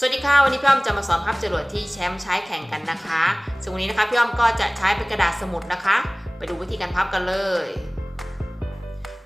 สวัสดีค่ะ วันนี้พี่อ้อมจะมาสอนพับจรวดที่แชมป์ใช้แข่งกันนะคะซึ่งวันนี้นะคะพี่อ้อมก็จะใช้เป็นกระดาษสมุดนะคะ ไปดูวิธีการพับกันเลย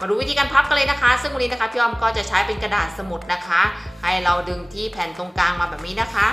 มาดูวิธีการพับกันเลยนะคะ ซึ่งวันนี้นะคะพี่อ้อมก็จะใช้เป็นกระดาษสมุดนะคะ ให้เราดึงที่แผ่นตรงกลางมาแบบนี้นะคะ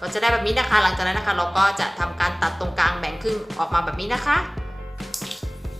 ก็จะได้แบบนี้นะคะ หลังจากนั้นนะคะ เราก็จะทำการตัดตรงกลางแบ่งครึ่งออกมาแบบนี้นะคะ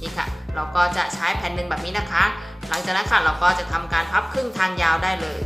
นี่ค่ะ เราก็จะใช้แผ่นหนึ่งแบบนี้นะคะ หลังจากนั้นค่ะเราก็จะทำการพับครึ่งทางยาวได้เลย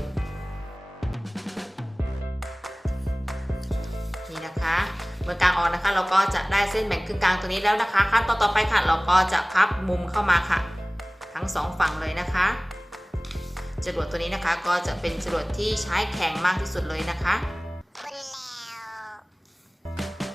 นะคะเมื่อกลางออกนะคะ เราก็จะได้เส้นแบ่งครึ่งกลางตัวนี้แล้วนะคะขั้นตอนต่อไปค่ะ เราก็จะพับมุมเข้ามาค่ะ ทั้งสองฝั่งเลยนะคะจรวดตัวนี้นะคะก็จะเป็นจรวดที่ใช้แข็งมากที่สุดเลยนะคะ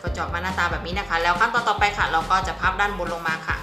ก็จาะมาหน้าตาแบบนี้นะคะ แล้วขั้นตอนต่อไปค่ะ เราก็จะพับด้านบนลงมาค่ะ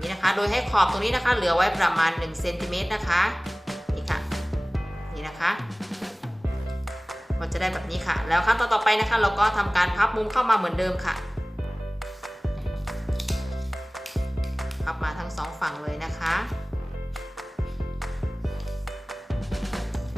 นี่นะคะ โดยให้ขอบตรงนี้นะคะ เหลือไว้ประมาณ1เซนติเมตรนะคะนี่ค่ะนี่นะคะ ก็จะได้แบบนี้ค่ะ แล้วขั้นตอนต่อไปนะคะ เราก็ทำการพับมุมเข้ามาเหมือนเดิมค่ะ พับมาทั้งสองฝั่งเลยนะคะ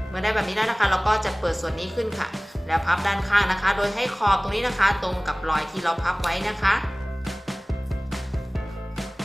เมื่อได้แบบนี้แล้วนะคะ เราก็จะเปิดส่วนนี้ขึ้นค่ะ แล้วพับด้านข้างนะคะ โดยให้ขอบตรงนี้นะคะ ตรงกับรอยที่เราพับไว้นะคะ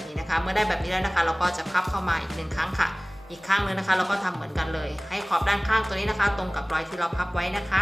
นี่นะคะ เมื่อได้แบบนี้แล้วนะคะ เราก็จะพับเข้ามาอีกหนึ่งครั้งค่ะ อีกข้างนึงนะคะ เราก็ทำเหมือนกันเลย ให้ขอบด้านข้างตัวนี้นะคะ ตรงกับรอยที่เราพับไว้นะคะ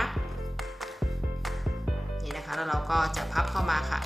นี่นะคะแล้วเราก็จะพับเข้ามาค่ะ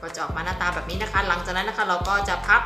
ก็จะออกมาหน้าตาแบบนี้นะคะ หลังจากนั้นนะคะ เราก็จะพับ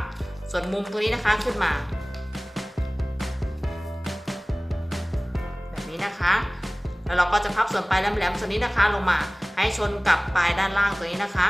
ส่วนมุมตัวนี้นะคะขึ้นมา แบบนี้นะคะ แล้วเราก็จะพับส่วนปลายแหลมๆส่วนนี้นะคะลงมาให้ชนกับปลายด้านล่างตัวนี้นะคะ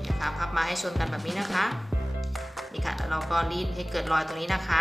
นี่นะคะ พับมาให้ชนกันแบบนี้นะคะ ค่ะ แล้วเราก็รีดให้เกิดรอยตรงนี้นะคะ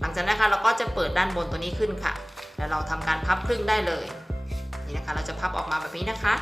หลังจากนั้นนะคะเราก็จะเปิดด้านบนตัวนี้ขึ้นค่ะ แล้วเราทำการพับครึ่งได้เลย นี่นะคะ เราจะพับออกมาแบบนี้นะคะ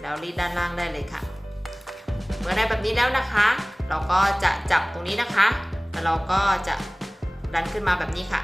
แล้วรีดด้านล่างได้เลยค่ะ เมื่อได้แบบนี้แล้วนะคะ เราก็จะจับตรงนี้นะคะ แล้วเราก็จะดันขึ้นมาแบบนี้ค่ะ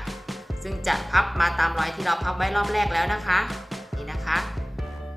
ซึ่งจะพับมาตามรอยที่เราพับไว้รอบแรกแล้วนะคะ นี่นะคะ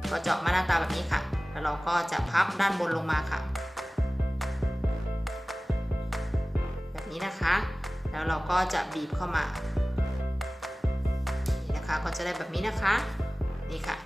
ก็เจาะมาหน้าตาแบบนี้ค่ะ แล้วเราก็จะพับด้านบนลงมาค่ะ นี้นะคะ แล้วเราก็จะบีบเข้ามานี่นะคะก็จะได้แบบนี้นะคะนี่ค่ะ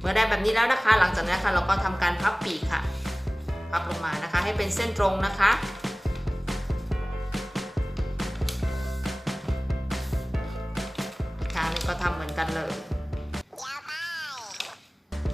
เมื่อได้แบบนี้แล้วนะคะ หลังจากนั้นค่ะเราก็ทำการพับปีกค่ะ พับลงมานะคะ ให้เป็นเส้นตรงนะคะกข้างหนึงก็ทำเหมือนกันเลย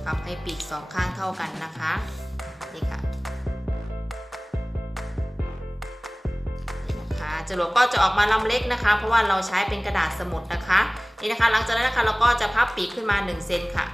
พับให้ปีกสองข้างเท่ากันนะคะนี่ค่ะ จรวดก็จะออกมาลำเล็กนะคะ เพราะว่าเราใช้เป็นกระดาษสมุดนะคะ นี่นะคะ หลังจากนั้นนะคะเราก็จะพับปีกขึ้นมา1เซนค่ะ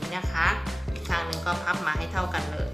นี้นะคะอีกข้างหนึ่งก็พับมาให้เท่ากันเลย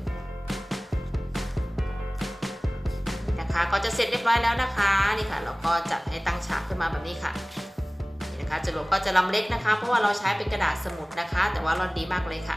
นี่นะคะก็จะเสร็จเรียบร้อยแล้วนะคะนี่ค่ะ เราก็จัดให้ตั้งฉากขึ้นมาแบบนี้ค่ะนี่นะคะจรวดก็จะลำเล็กนะคะ เพราะว่าเราใช้เป็นกระดาษสมุดนะคะ แต่ว่าร่อนดีมากเลยค่ะ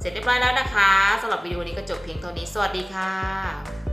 เสร็จเรียบร้อยแล้วนะคะสำหรับวิดีโอนี้ก็จบเพียงเท่านี้สวัสดีค่ะ